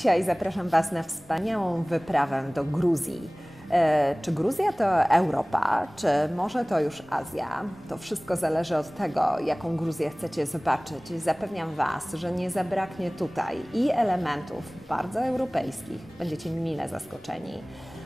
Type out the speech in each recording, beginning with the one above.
Dzisiaj zapraszam Was na wspaniałą wyprawę do Gruzji. E, czy Gruzja to Europa, czy może to już Azja? To wszystko zależy od tego, jaką Gruzję chcecie zobaczyć. Zapewniam Was, że nie zabraknie tutaj i elementów bardzo europejskich. Będziecie mile zaskoczeni.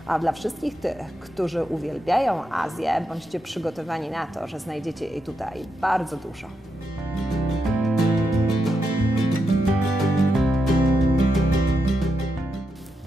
A dla wszystkich tych, którzy uwielbiają Azję, bądźcie przygotowani na to, że znajdziecie jej tutaj bardzo dużo.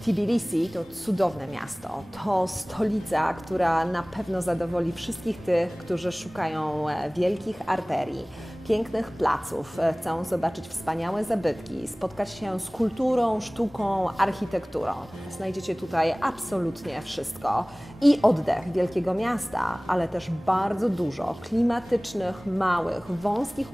Tbilisi to cudowne miasto. To stolica, która na pewno zadowoli wszystkich tych, którzy szukają e, wielkich arterii, pięknych placów, e, chcą zobaczyć wspaniałe zabytki, spotkać się z kulturą, sztuką, architekturą. Znajdziecie tutaj absolutnie wszystko i oddech wielkiego miasta, ale też bardzo dużo klimatycznych, małych, wąskich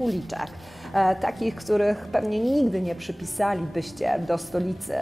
uliczek, e, takich, których pewnie nigdy nie przypisalibyście do stolicy.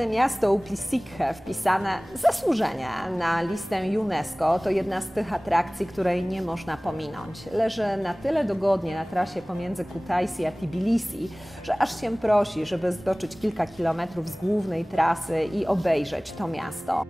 Skalne miasto Uplisikhe wpisane zasłużenie na listę UNESCO to jedna z tych atrakcji, której nie można pominąć. Leży na tyle dogodnie na trasie pomiędzy Kutaisi a Tbilisi, że aż się prosi, żeby zdoczyć kilka kilometrów z głównej trasy i obejrzeć to miasto.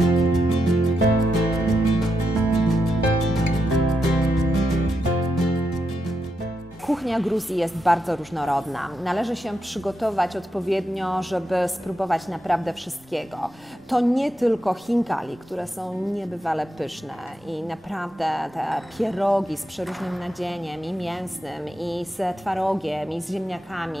Kuchnia Gruzji jest bardzo różnorodna. Należy się przygotować odpowiednio, żeby spróbować naprawdę wszystkiego. To nie tylko chinkali, które są niebywale pyszne i naprawdę te pierogi z przeróżnym nadzieniem i mięsnym, i z twarogiem, i z ziemniakami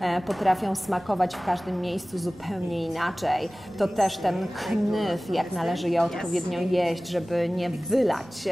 e, potrafią smakować w każdym miejscu zupełnie inaczej. To też ten knyf, jak należy je odpowiednio jeść, żeby nie wylać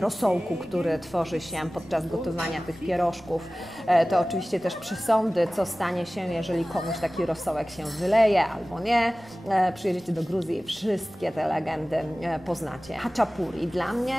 rosołku, który tworzy się podczas gotowania tych pierożków E, to oczywiście też przesądy, co stanie się, jeżeli komuś taki rosołek się wyleje albo nie. E, przyjedziecie do Gruzji i wszystkie te legendy e, poznacie. Haczapuri dla mnie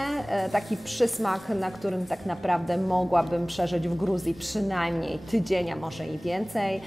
taki przysmak, na którym tak naprawdę mogłabym przeżyć w Gruzji przynajmniej tydzień, a może i więcej.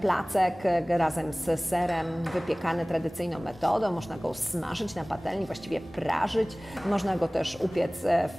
Placek razem z serem wypiekany tradycyjną metodą. Można go smażyć na patelni, właściwie prażyć. Można go też upiec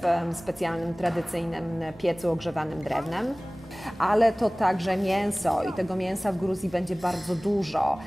w specjalnym, tradycyjnym piecu ogrzewanym drewnem nem, ale to także mięso i tego mięsa w Gruzji będzie bardzo dużo.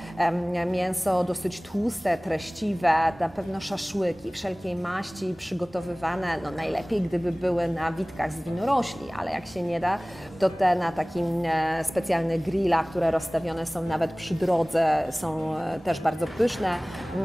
Mięso dosyć tłuste, treściwe, na pewno szaszłyki, wszelkiej maści przygotowywane, no najlepiej gdyby były na witkach z winorośli, ale jak się nie da, to te na takim e, specjalnych grillach, które rozstawione są nawet przy drodze, są e, też bardzo pyszne.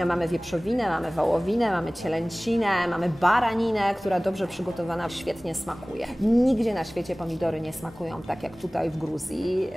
Mamy wieprzowinę, mamy wołowinę, mamy cielęcinę, mamy baraninę, która dobrze przygotowana świetnie smakuje. Nigdzie na świecie pomidory nie smakują tak jak tutaj w Gruzji.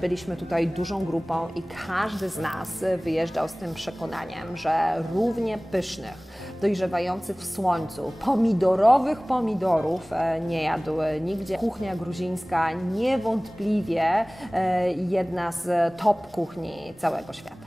Byliśmy tutaj dużą grupą i każdy z nas wyjeżdżał z tym przekonaniem, że równie pysznych, dojrzewających w słońcu, pomidorowych pomidorów e, nie jadł nigdzie. Kuchnia gruzińska niewątpliwie e, jedna z top kuchni całego świata.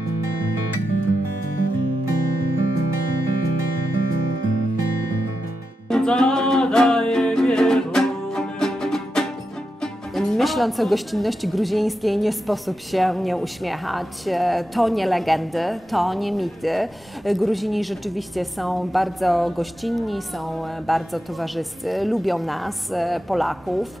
O gościnności gruzińskiej, nie sposób się nie uśmiechać. E, to nie legendy, to nie mity. Gruzini rzeczywiście są bardzo gościnni, są bardzo towarzyscy, lubią nas, e, Polaków.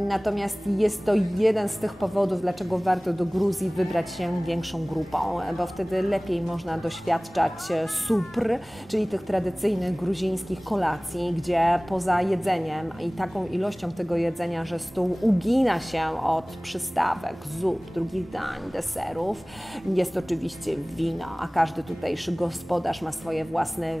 Natomiast jest to jeden z tych powodów, dlaczego warto do Gruzji wybrać się większą grupą, bo wtedy lepiej można doświadczać e, supr, czyli tych tradycyjnych gruzińskich kolacji, gdzie poza jedzeniem i taką ilością tego jedzenia, że stół ugina się od przystawek, zup, drugich dań, deserów. Jest oczywiście wino, a każdy tutejszy gospodarz ma swoje własne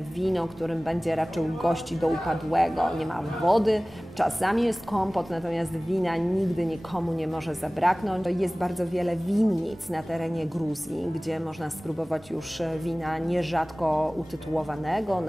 wino, którym będzie raczył gości do upadłego. Nie ma wody, czasami jest kompot, natomiast wina nigdy nikomu nie może zabraknąć. Jest bardzo wiele winnic na terenie Gruzji, gdzie można spróbować już wina nierzadko utytułowanego,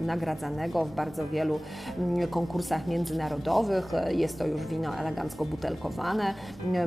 nagradzanego w bardzo wielu mm, konkursach międzynarodowych. Jest to już wino elegancko butelkowane butelkowane.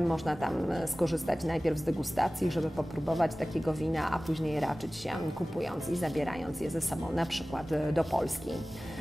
Można tam skorzystać najpierw z degustacji, żeby popróbować takiego wina, a później raczyć się kupując i zabierając je ze sobą na przykład do Polski.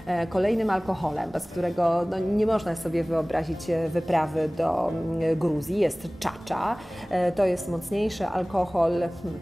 E, kolejnym alkoholem, bez którego no, nie można sobie wyobrazić wyprawy do mm, Gruzji, jest czacza. E, to jest mocniejszy alkohol, hmm,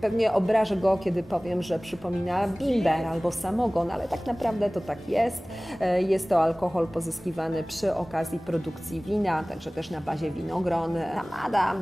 Pewnie obrażę go, kiedy powiem, że przypomina bimber albo samogon, ale tak naprawdę to tak jest. E, jest to alkohol pozyskiwany przy okazji produkcji wina, także też na bazie winogron. Tamada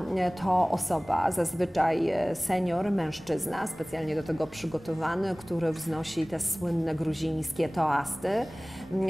to osoba, zazwyczaj senior, mężczyzna, specjalnie do tego przygotowany, który wznosi te słynne gruzińskie toasty.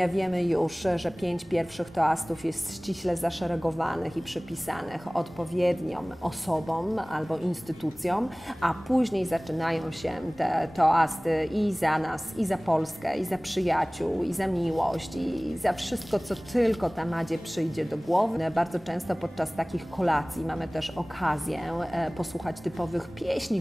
Wiemy już, że pięć pierwszych toastów jest ściśle zaszeregowanych i przypisanych odpowiednią osobom albo instytucjom, a później zaczynają się te toasty i za nas, i za Polskę, i za przyjaciół, i za miłość, i za wszystko, co tylko Tamadzie przyjdzie do głowy. Bardzo często podczas takich kolacji mamy też okazję e, posłuchać typowych pieśni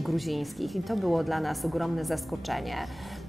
gruzińskich i to było dla nas ogromne zaskoczenie.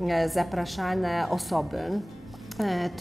E, zapraszane osoby,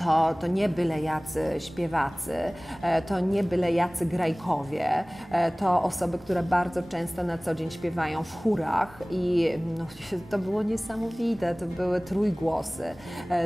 to, to nie byle jacy śpiewacy, e, to nie byle jacy grajkowie, e, to osoby, które bardzo często na co dzień śpiewają w chórach i no, to było niesamowite, to były trójgłosy,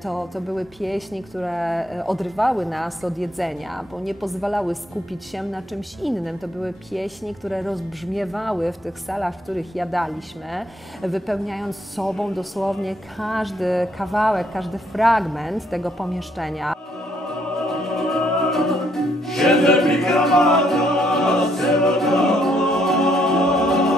to, to były pieśni, które odrywały nas od jedzenia, bo nie pozwalały skupić się na czymś innym, to były pieśni, które rozbrzmiewały w tych salach, w których jadaliśmy, wypełniając sobą dosłownie każdy kawałek, każdy fragment tego pomieszczenia.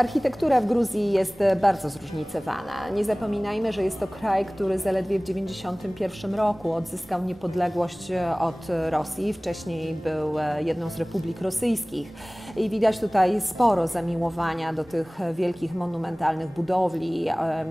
Architektura w Gruzji jest bardzo zróżnicowana. Nie zapominajmy, że jest to kraj, który zaledwie w 1991 roku odzyskał niepodległość od Rosji. Wcześniej był jedną z republik rosyjskich. I widać tutaj sporo zamiłowania do tych wielkich, monumentalnych budowli,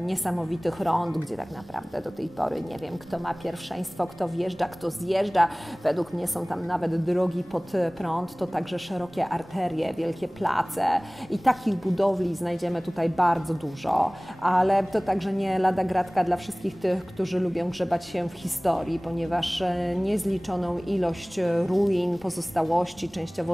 niesamowitych rond, gdzie tak naprawdę do tej pory nie wiem, kto ma pierwszeństwo, kto wjeżdża, kto zjeżdża. Według mnie są tam nawet drogi pod prąd, to także szerokie arterie, wielkie place i takich budowli znajdziemy tutaj bardzo dużo, ale to także nie lada gratka dla wszystkich tych, którzy lubią grzebać się w historii, ponieważ e, niezliczoną ilość ruin, pozostałości, częściowo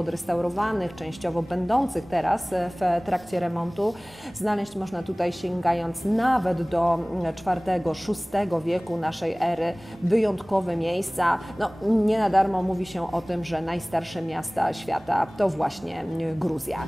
odrestaurowanych, częściowo będących teraz e, w trakcie remontu, znaleźć można tutaj sięgając nawet do IV-VI wieku naszej ery wyjątkowe miejsca. No, nie na darmo mówi się o tym, że najstarsze miasta świata to właśnie Gruzja.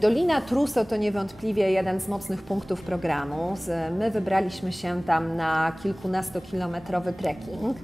Dolina Truso to niewątpliwie jeden z mocnych punktów programu. My wybraliśmy się tam na kilkunastokilometrowy trekking.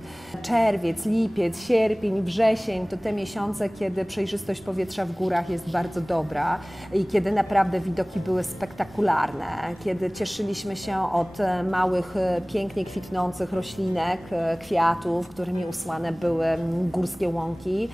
Czerwiec, lipiec, sierpień, wrzesień to te miesiące, kiedy przejrzystość powietrza w górach jest bardzo dobra i kiedy naprawdę widoki były spektakularne, kiedy cieszyliśmy się od małych, pięknie kwitnących roślinek, kwiatów, którymi usłane były górskie łąki,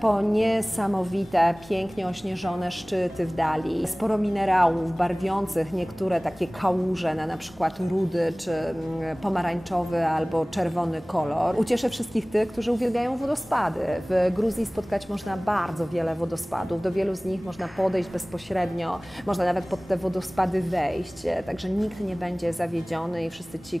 po niesamowite, pięknie ośnieżone szczyty w dali sporo minerałów barwiących niektóre takie kałuże na na przykład rudy czy mm, pomarańczowy albo czerwony kolor. Ucieszę wszystkich tych, którzy uwielbiają wodospady. W Gruzji spotkać można bardzo wiele wodospadów. Do wielu z nich można podejść bezpośrednio, można nawet pod te wodospady wejść, także nikt nie będzie zawiedziony i wszyscy ci,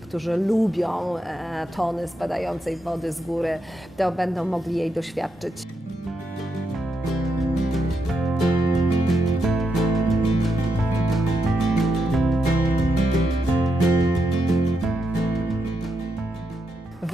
którzy lubią e, tony spadającej wody z góry, to będą mogli jej doświadczyć.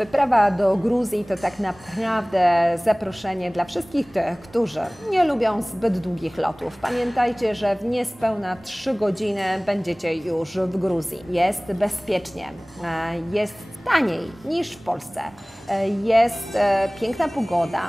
Wyprawa do Gruzji to tak naprawdę zaproszenie dla wszystkich tych, którzy nie lubią zbyt długich lotów. Pamiętajcie, że w niespełna 3 godziny będziecie już w Gruzji. Jest bezpiecznie, e, jest taniej niż w Polsce. E, jest e, piękna pogoda,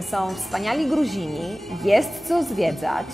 są wspaniali Gruzini, jest co zwiedzać,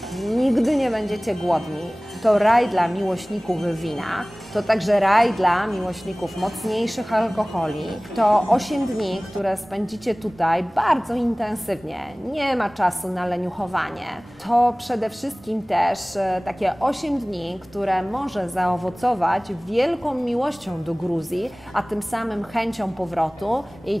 nigdy nie będziecie głodni. To raj dla miłośników wina. To także raj dla miłośników mocniejszych alkoholi. To 8 dni, które spędzicie tutaj bardzo intensywnie. Nie ma czasu na leniuchowanie. To przede wszystkim też e, takie 8 dni, które może zaowocować wielką miłością do Gruzji, a tym samym chęcią powrotu. I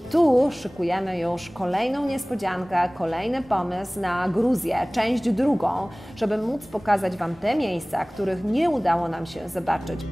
tu szykujemy już kolejną niespodziankę, kolejny pomysł na Gruzję, część drugą, żeby móc pokazać Wam te miejsca, których nie udało nam się zobaczyć.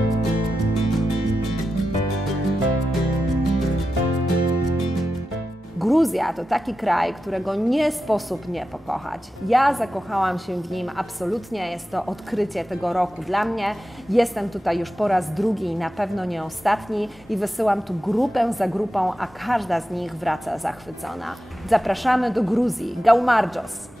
Gruzja to taki kraj, którego nie sposób nie pokochać. Ja zakochałam się w nim absolutnie, jest to odkrycie tego roku dla mnie. Jestem tutaj już po raz drugi i na pewno nie ostatni i wysyłam tu grupę za grupą, a każda z nich wraca zachwycona. Zapraszamy do Gruzji. Gaumarjos!